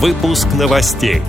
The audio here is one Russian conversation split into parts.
Выпуск новостей.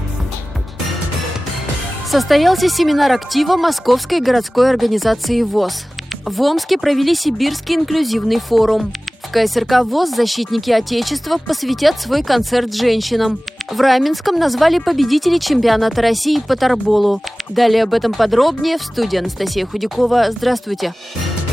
Состоялся семинар актива Московской городской организации ВОЗ. В Омске провели Сибирский инклюзивный форум. В КСРК ВОЗ защитники Отечества посвятят свой концерт женщинам. В Раменском назвали победителей чемпионата России по тарболу. Далее об этом подробнее в студии Анастасия Худякова. Здравствуйте. Здравствуйте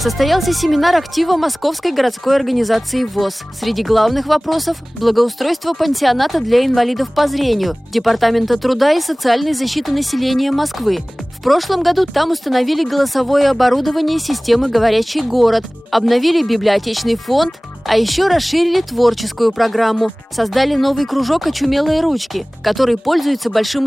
состоялся семинар актива Московской городской организации ВОЗ. Среди главных вопросов – благоустройство пансионата для инвалидов по зрению, Департамента труда и социальной защиты населения Москвы. В прошлом году там установили голосовое оборудование системы «Говорящий город», обновили библиотечный фонд, а еще расширили творческую программу, создали новый кружок «Очумелые ручки», который пользуется большим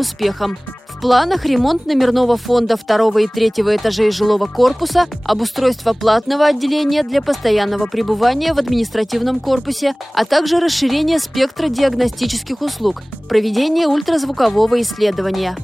успехом планах ремонт номерного фонда второго и третьего этажей жилого корпуса, обустройство платного отделения для постоянного пребывания в административном корпусе, а также расширение спектра диагностических услуг, проведение ультразвукового исследования.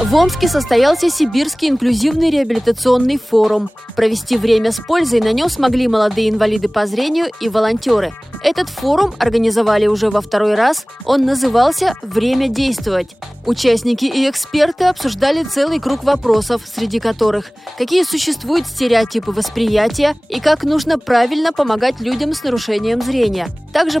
В Омске состоялся Сибирский инклюзивный реабилитационный форум. Провести время с пользой на нем смогли молодые инвалиды по зрению и волонтеры. Этот форум организовали уже во второй раз. Он назывался «Время действовать». Участники и эксперты обсуждали целый круг вопросов, среди которых какие существуют стереотипы восприятия и как нужно правильно помогать людям с нарушением зрения. Также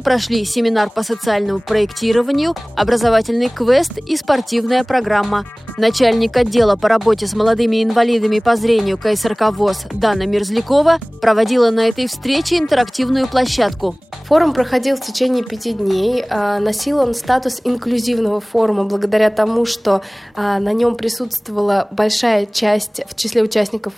прошли семинар по социальному проектированию, образовательный квест и спортивная программа. Начальник отдела по работе с молодыми инвалидами по зрению КСРК ВОС Дана Мерзлякова проводила на этой встрече интерактивную площадку. Форум проходил в течение пяти дней. А, носил он статус инклюзивного форума благодаря тому, что а, на нем присутствовала большая часть в числе участников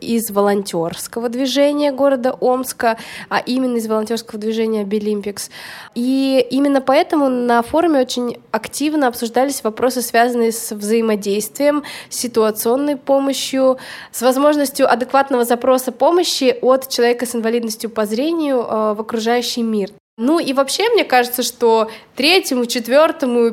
из волонтерского движения города Омска, а именно из волонтерского движения Абилимпикс. И именно поэтому на форуме очень активно обсуждались вопросы, связанные с взаимодействием ситуационной помощью, с возможностью адекватного запроса помощи от человека с инвалидностью по зрению э, в окружающий мир. Ну и вообще, мне кажется, что третьему, четвертому,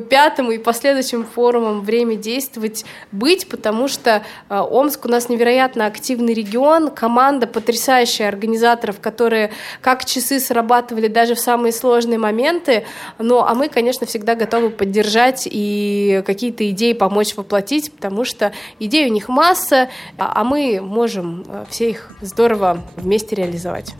пятому и последующим форумам время действовать быть, потому что э, Омск у нас невероятно активный регион, команда потрясающая организаторов, которые как часы срабатывали даже в самые сложные моменты. Ну а мы, конечно, всегда готовы поддержать и какие-то идеи помочь воплотить, потому что идей у них масса, а мы можем э, все их здорово вместе реализовать.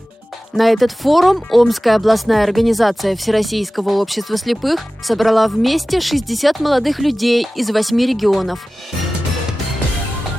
На этот форум Омская областная организация Всероссийского общества слепых собрала вместе 60 молодых людей из восьми регионов.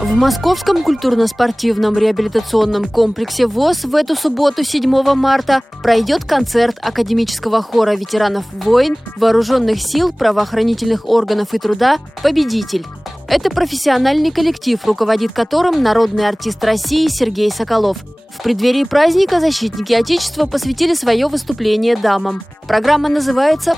В Московском культурно-спортивном реабилитационном комплексе ВОЗ в эту субботу, 7 марта, пройдет концерт академического хора ветеранов войн, вооруженных сил, правоохранительных органов и труда «Победитель». Это профессиональный коллектив, руководит которым народный артист России Сергей Соколов. В преддверии праздника защитники Отечества посвятили свое выступление дамам. Программа называется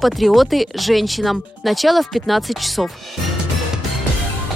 «Патриоты женщинам». Начало в 15 часов.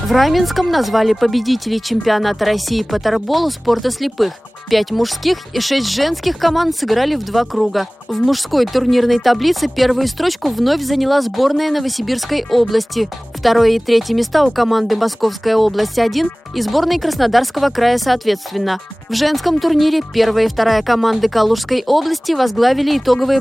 В Раменском назвали победителей чемпионата России по тарболу спорта слепых. Пять мужских и шесть женских команд сыграли в два круга. В мужской турнирной таблице первую строчку вновь заняла сборная Новосибирской области. Второе и третье места у команды Московская область-1 и сборной Краснодарского края соответственно. В женском турнире первая и вторая команды Калужской области возглавили итоговые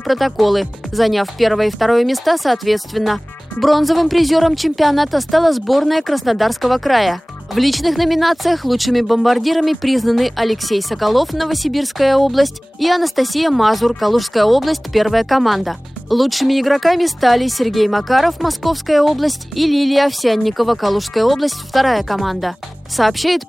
протоколы, заняв первое и второе места соответственно. Бронзовым призером чемпионата стала сборная Краснодарского края. В личных номинациях лучшими бомбардирами признаны Алексей Соколов, Новосибирская область, и Анастасия Мазур, Калужская область, первая команда. Лучшими игроками стали Сергей Макаров, Московская область, и Лилия Овсянникова, Калужская область, вторая команда, сообщает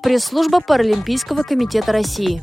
пресс-служба Паралимпийского комитета России.